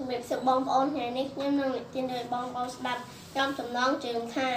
ជំរាបសួរបងប្អូនថ្ងៃនេះខ្ញុំនឹងនិទានឲ្យបងប្អូនស្ដាប់ចំចំណងជើងថា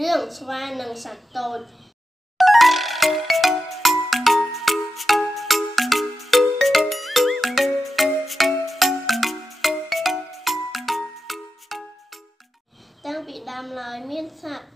រឿងស្វានិងសត្វតូចតាំងពីដើមឡើយមានសត្វ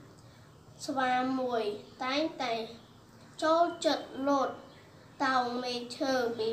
ស្វាមួយតែងតែចូលចិត្តលោតតោងមេឈើពី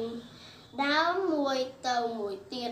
ដើមមួយទៅមួយទៀត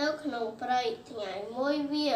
នៅក្នុងព្រៃថ្ងៃមួយវា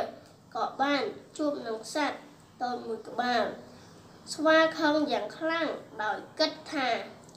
ក៏បានជួបនឹងសត្វតូចមួយក្បាលស្វាខឹងយ៉ាងខ្លាំងដោយគិតថា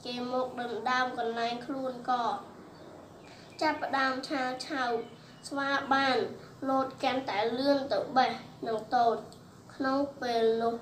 គេមកដណ្ដើមកន្លែងខ្លួនក៏ចាប់ផ្ដើមឆាវឆៅស្វាបានលោតកាន់តែលឿនទៅបេះនឹងតូចក្នុងពេលនោះ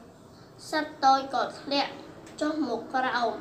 សត្វតូចក៏ធ្លាក់ចុះមកក្រោម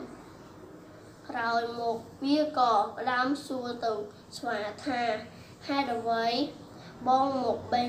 ក្រោយមកវាក៏ផ្ដើមសួរទៅស្វាថាហេតុអ្វីបងមកបេះ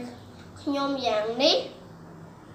ខ្ញុំយ៉ាងនេះ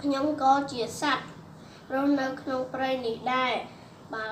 ខ្ញុំក៏ជាសត្វរស់នៅក្នុងព្រៃនេះដែរបើ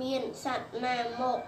មានសត្វណាមក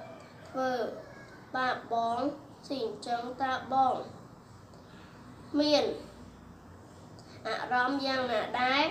ធ្វើបាបបងស៊ីអញ្ចឹងតើបងមានអារម្មណ៍យ៉ាងណាដែរ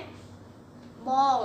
បង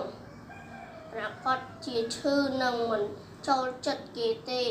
ប្រកាសជាឈឺនឹងមិន ចូលចិត្តគេទេ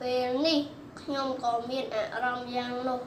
ពេលនេះខ្ញុំក៏មានអារម្មណ៍យ៉ាងនោះ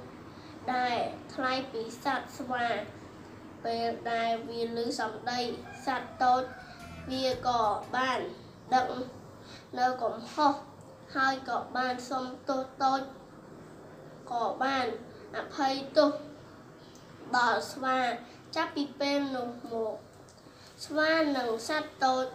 ដែរថ្លៃពីសត្វស្វា ពេលដែលវាឮសំដីសត្វតូចវាក៏បានដឹកនៅកំហុសហើយក៏បានសុំទោសតូចក៏បានអភ័យទោសដល់ស្វាចាប់ពីពេលនោះមកស្វានិងសត្វតូច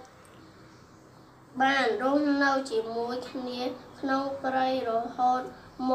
បានរស់នៅជាមួយគ្នាក្នុងព្រៃរហូតម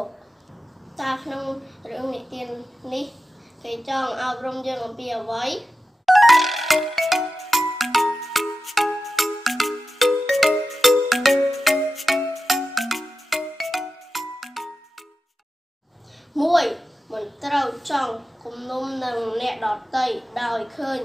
កតើក្នុងរឿងនិទាននេះគេចង់អប់រំយើងអំពីអ្វីមួយមិនត្រូវចង់គំនុំនឹងអ្នកដតីដោយឃើញ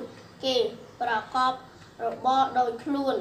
គេប្រកបរបរដោយខ្លួន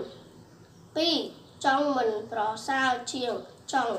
2ចង់មិនប្រសើរជាងចង់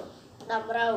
តម្រូវ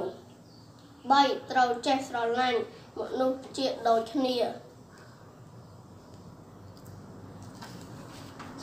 3ត្រូវចេះស្រឡាញ់មនុស្សជាតិដូចគ្នា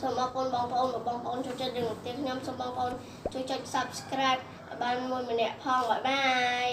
សូមអរគុណបងប្អូនបងប្អូនចូលចិត្តរឿងទីខ្ញុំសូមបងប្អូនជួយចុច Subscribe ឲ្យបានមួយម្នាក់ផងបាយបាយ